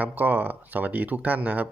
ครับก็สวัสดีทุกท่านนะครับ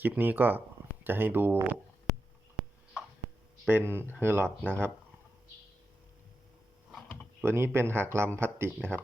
คลิปนี้ก็จะให้ดู เป็นเฮอร์ลอดนะครับ ตัวนี้เป็นหักลำพลาสติกนะครับ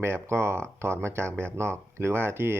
แบบก็ถอดมาจากแบบนอก หรือว่าที่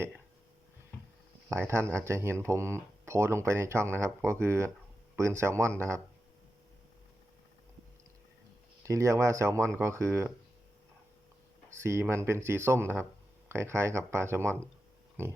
หลายท่านอาจจะเห็นผมโพสลงไปในช่องนะครับ ก็คือปืนแซลมอนนะครับ ที่เรียกว่าแซลมอนก็คือ สีมันเป็นสีส้มนะครับ คล้ายๆ กับปลาแซลมอนนี่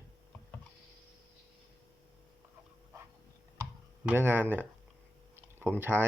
เนื้องานเนี่ย ผมใช้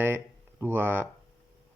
รัว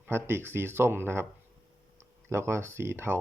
พลาสติกสีส้มนะครับ แล้วก็สีเทา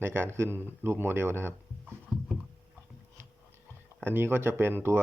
ในการขึ้นรูปโมเดลนะครับ อันนี้ก็จะเป็นตัว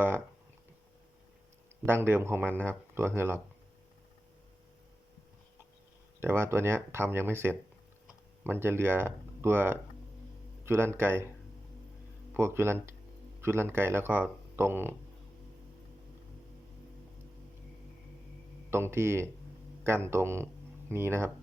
ดั้งเดิมของมันนะครับ ตัวเฮอร์ลอดแต่ว่าตัวนี้ทำยังไม่เสร็จ มันจะเหลือตัวจุลันไก พวกจุลันจุลันไกแล้วก็ตรง ตรงที่กั้นตรงนี้นะครับ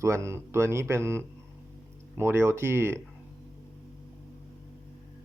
ส่วนตัวนี้เป็นโมเดลที่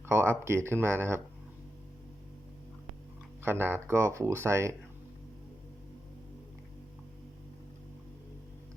เขาอัปเกรดขึ้นมานะครับ ขนาดก็ฟูไซส์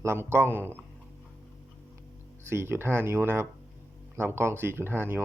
ลำกล้อง 4.5 นิ้วนะครับลำกล้อง 4.5 นิ้ว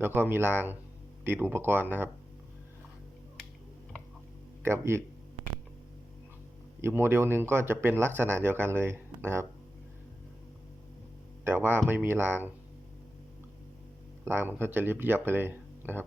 แล้วก็มีรางติดอุปกรณ์นะครับ กับอีก อีกโมเดลหนึ่งก็จะเป็นลักษณะเดียวกันเลยนะครับ แต่ว่าไม่มีราง รางมันก็จะเรียบๆไปเลยนะครับ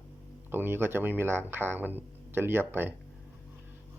ตรงนี้ก็จะไม่มีรางคางมันจะเรียบไป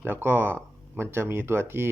แล้วก็ มันจะมีตัวที่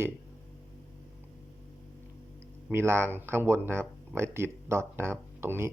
มีรางข้างบนนะครับ ไว้ติดดอทนะครับตรงนี้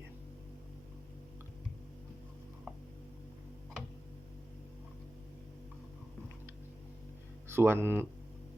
ส่วน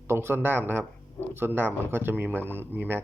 ตรงส้นด้ามนะครับ ส้นด้ามมันก็จะมีเหมือนมีแม็ก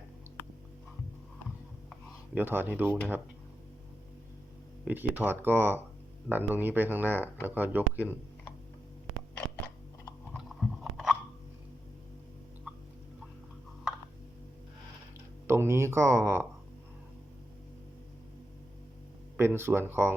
เดี๋ยวถอดให้ดูนะครับ วิธีถอดก็ดันตรงนี้ไปข้างหน้าแล้วก็ยกขึ้น ตรงนี้ก็ เป็นส่วนของ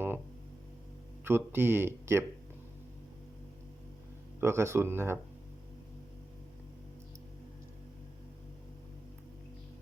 ชุดที่เก็บ ตัวกระสุนนะครับ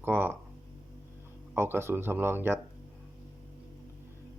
ก็เอากระสุนสำรองยัด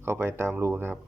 เข้าไปตามรูนะครับ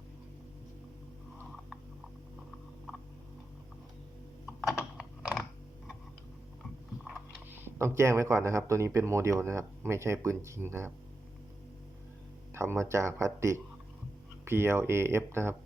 ต้องแจ้งไว้ก่อนนะครับ ตัวนี้เป็นโมเดลนะครับ ไม่ใช่ปืนจริงนะครับทำมาจากพลาสติก PLAF นะครับ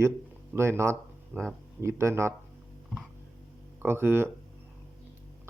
ยึดด้วยน็อตนะครับ ยึดด้วยน็อต ก็คือ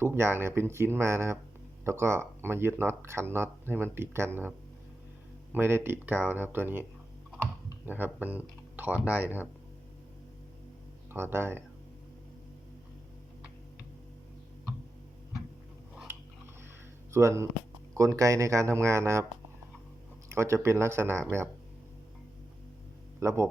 ทุกอย่างเนี่ยเป็นชิ้นมานะครับ แล้วก็มายึดน็อตขันน็อตให้มันติดกันนะครับ ไม่ได้ติดกาวนะครับตัวนี้นะครับ มันถอดได้นะครับ ถอดได้ ส่วนกลไกในการทำงานนะครับ ก็จะเป็นลักษณะแบบ ระบบ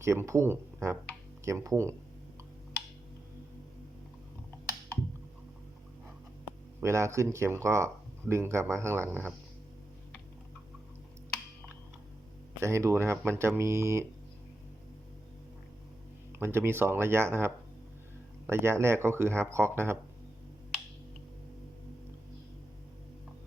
เข็มพุ่งนะครับ เข็มพุ่ง เวลาขึ้นเข็มก็ดึงกลับมาข้างหลังนะครับ จะให้ดูนะครับมันจะมี มันจะมีสองระยะนะครับ ระยะแรกก็คือฮาร์ปคอกนะครับ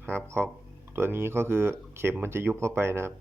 ฮาร์ปคอกตัวนี้ก็คือเข็มมันจะยุบเข้าไปนะครับ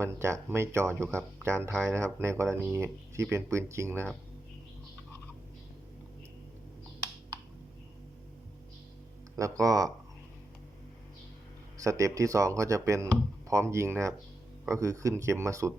มันจะไม่จ่ออยู่กับจานท้ายนะครับ ในกรณีที่เป็นปืนจริงนะครับแล้วก็สเต็ปที่สองก็จะเป็นพร้อมยิงนะครับ ก็คือขึ้นเข็มมาสุด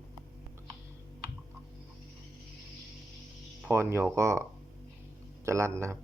พอเหนียวก็จะลั่นนะครับ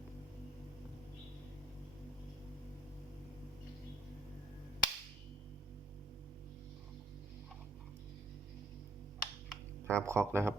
ฮาร์ปคอกนะครับ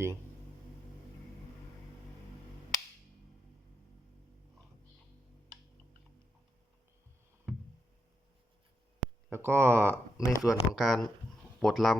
ยิง แล้วก็ในส่วนของการปลดลำ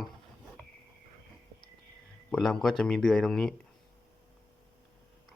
ปลดลำก็จะมีเดือยตรงนี้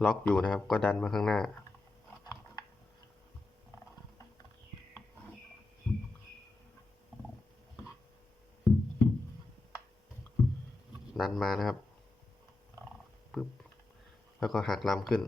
ล็อกอยู่นะครับ ก็ดันมาข้างหน้า ดันมานะครับปึ๊บแล้วก็หักลำขึ้น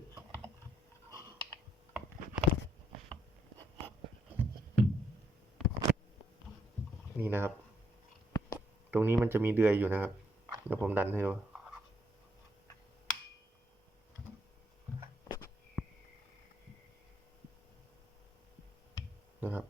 นี่นะครับ ตรงนี้มันจะมีเดือยอยู่นะครับ เดี๋ยวผมดันให้ดูนะครับ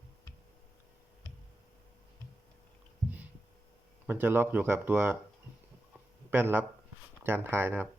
มันจะล็อกอยู่กับตัว แป้นรับจานทายนะครับ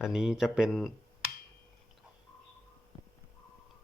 อันนี้จะเป็น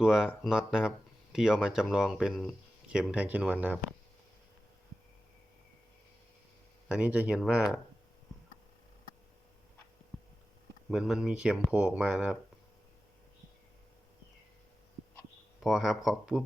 ตัวน็อตนะครับ ที่เอามาจำลองเป็นเข็มแทงชนวนนะครับ อันนี้จะเห็นว่า เหมือนมันมีเข็มโผล่ออกมานะครับ พอฮับขอบปุ๊บ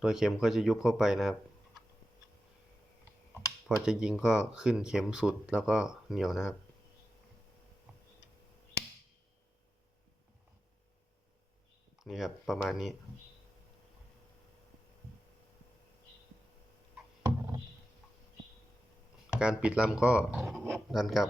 ตัวเข็มก็จะยุบเข้าไปนะครับ พอจะยิงก็ขึ้นเข็มสุดแล้วก็เหนียวนะครับนี่ครับ ประมาณนี้ การปิดลำก็ดันกลับ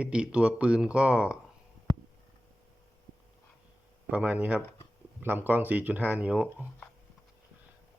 มิติตัวปืนก็ ประมาณนี้ครับลำกล้อง 4.5 นิ้ว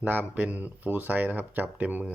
ด้ามเป็นฟูลไซส์นะครับ จับเต็มมือ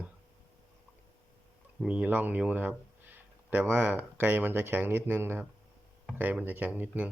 มีร่องนิ้วนะครับ แต่ว่าไกลมันจะแข็งนิดนึงนะครับ ไกลมันจะแข็งนิดนึง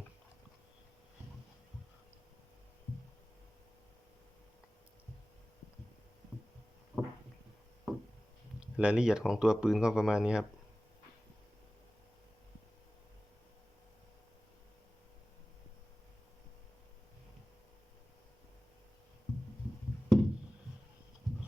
รายละเอียดของตัวปืนก็ประมาณนี้ครับ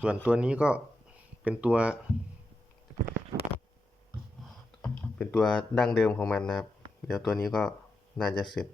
ส่วนตัวนี้ก็เป็นตัว เป็นตัวดั้งเดิมของมันนะครับ เดี๋ยวตัวนี้ก็น่าจะเสร็จ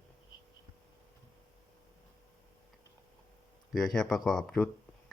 เหลือแค่ประกอบชุด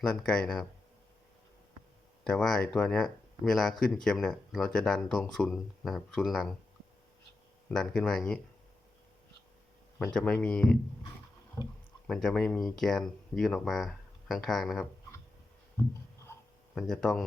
ลั่นไกนะครับ แต่ว่าไอ้ตัวเนี้ยเวลาขึ้นเข็มเนี่ย เราจะดันตรงศูนย์นะครับศูนย์หลัง ดันขึ้นมาอย่างนี้ มันจะไม่มี มันจะไม่มีแกนยื่นออกมาข้างๆนะครับ มันจะต้อง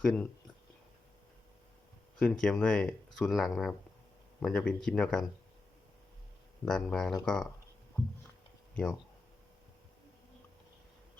ขึ้น ขึ้นเข็มด้วยศูนย์หลังนะครับ มันจะเป็นชิ้นเดียวกัน ดันมาแล้วก็เหนียว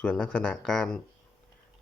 ส่วนลักษณะการ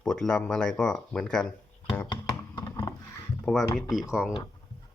ปลดลำอะไรก็เหมือนกันนะครับ เพราะว่ามิติของ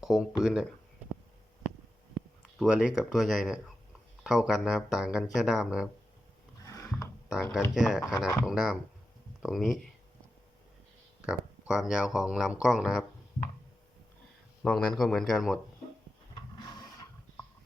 โครงปืนเนี่ยตัวเล็กกับตัวใหญ่เนี่ยเท่ากันนะครับ ต่างกันแค่ด้ามนะครับ ต่างกันแค่ขนาดของด้ามตรงนี้ กับความยาวของลำกล้องนะครับ นอกนั้นก็เหมือนกันหมด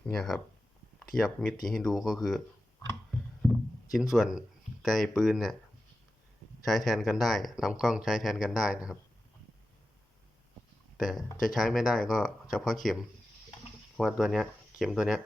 เนี่ยครับ เทียบมิติให้ดูก็คือ ชิ้นส่วนไกลปืนเนี่ยใช้แทนกันได้ลำกล้องใช้แทนกันได้นะครับ แต่จะใช้ไม่ได้ก็เฉพาะเข็มเพราะว่าตัวเนี้ยเข็มตัวเนี้ย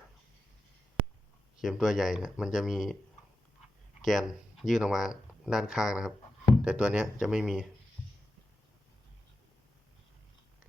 เข็มตัวใหญ่เนี่ยมันจะมี แกนยื่นออกมาด้านข้างนะครับ แต่ตัวนี้จะไม่มี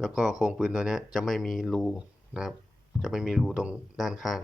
แล้วก็โครงปืนตัวนี้จะไม่มีรูนะครับ จะไม่มีรูตรงด้านข้าง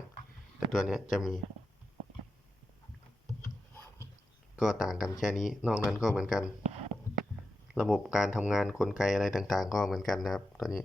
แต่ตัวนี้จะมี ก็ต่างกันแค่นี้ นอกนั้นก็เหมือนกัน ระบบการทำงานกลไกอะไรต่างๆ ก็เหมือนกันนะครับ ตัวนี้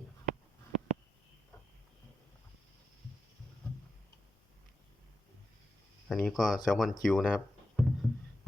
อันนี้ก็แซลมอนจิวนะครับ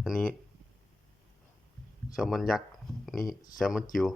อันนี้แซลมอนยักษ์นี่แซลมอนจิว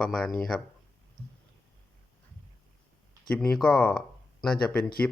ประมาณนี้ครับ คลิปนี้ก็น่าจะเป็นคลิป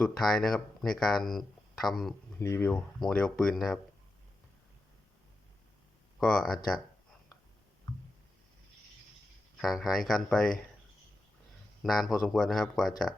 สุดท้ายนะครับ ในการทำรีวิวโมเดลปืนนะครับ ก็อาจจะ ห่างหายกันไปนานพอสมควรนะครับ กว่าจะ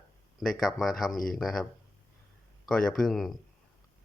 ได้กลับมาทำอีกนะครับ ก็อย่าเพิ่ง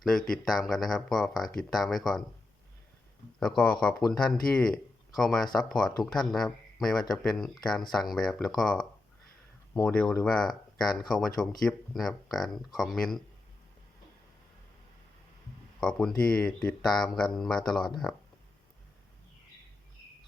เลิกติดตามกันนะครับ ก็ฝากติดตามไว้ก่อน แล้วก็ขอบคุณท่านที่เข้ามาซัพพอร์ตทุกท่านนะครับ ไม่ว่าจะเป็นการสั่งแบบแล้วก็โมเดลหรือว่าการเข้ามาชมคลิปนะครับ การคอมเมนต์ขอบคุณที่ติดตามกันมาตลอดนะครับ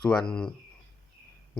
ส่วน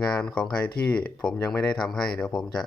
งานของใครที่ผมยังไม่ได้ทำให้ เดี๋ยวผมจะ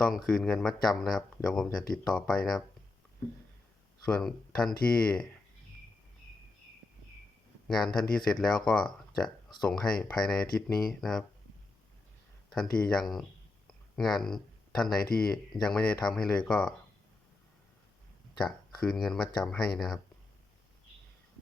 ต้องคืนเงินมัดจำนะครับ เดี๋ยวผมจะติดต่อไปนะครับ ส่วนท่านที่ งานท่านที่เสร็จแล้วก็จะส่งให้ภายในอาทิตย์นี้นะครับ ท่านที่ยังงานท่านไหนที่ยังไม่ได้ทำให้เลยก็ จะคืนเงินมัดจำให้นะครับ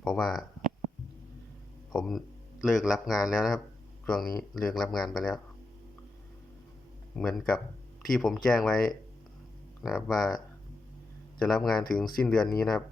เพราะว่า ผมเลิกรับงานแล้วนะครับช่วงนี้เลิกรับงานไปแล้ว เหมือนกับ ที่ผมแจ้งไว้นะครับว่าจะรับงานถึงสิ้นเดือนนี้นะครับ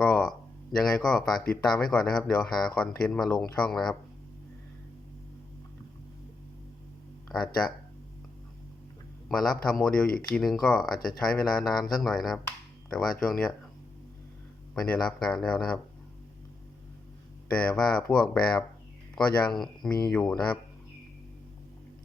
ก็ยังไงก็ฝากติดตามไว้ก่อนนะครับ เดี๋ยวหาคอนเทนต์มาลงช่องนะครับ อาจจะมารับทำโมเดลอีกทีนึงก็อาจจะใช้เวลานานสักหน่อยนะครับ แต่ว่าช่วงเนี้ยไม่ได้รับงานแล้วนะครับ แต่ว่าพวกแบบ ก็ยังมีอยู่นะครับ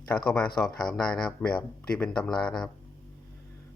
ถ้าเข้ามาสอบถามได้นะครับ แบบที่เป็นตำรานะครับ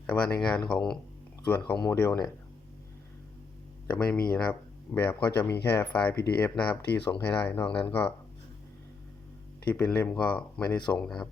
แต่ว่าในงานของส่วนของโมเดลเนี่ย จะไม่มีนะครับ แบบก็จะมีแค่ไฟล์ PDF นะครับ ที่ส่งให้ได้ นอกนั้นก็ ที่เป็นเล่มก็ไม่ได้ส่งนะครับ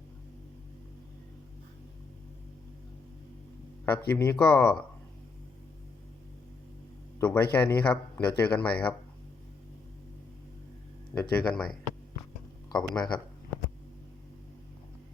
ครับคลิปนี้ก็จบไว้แค่นี้ครับ เดี๋ยวเจอกันใหม่ครับ เดี๋ยวเจอกันใหม่ ขอบคุณมากครับ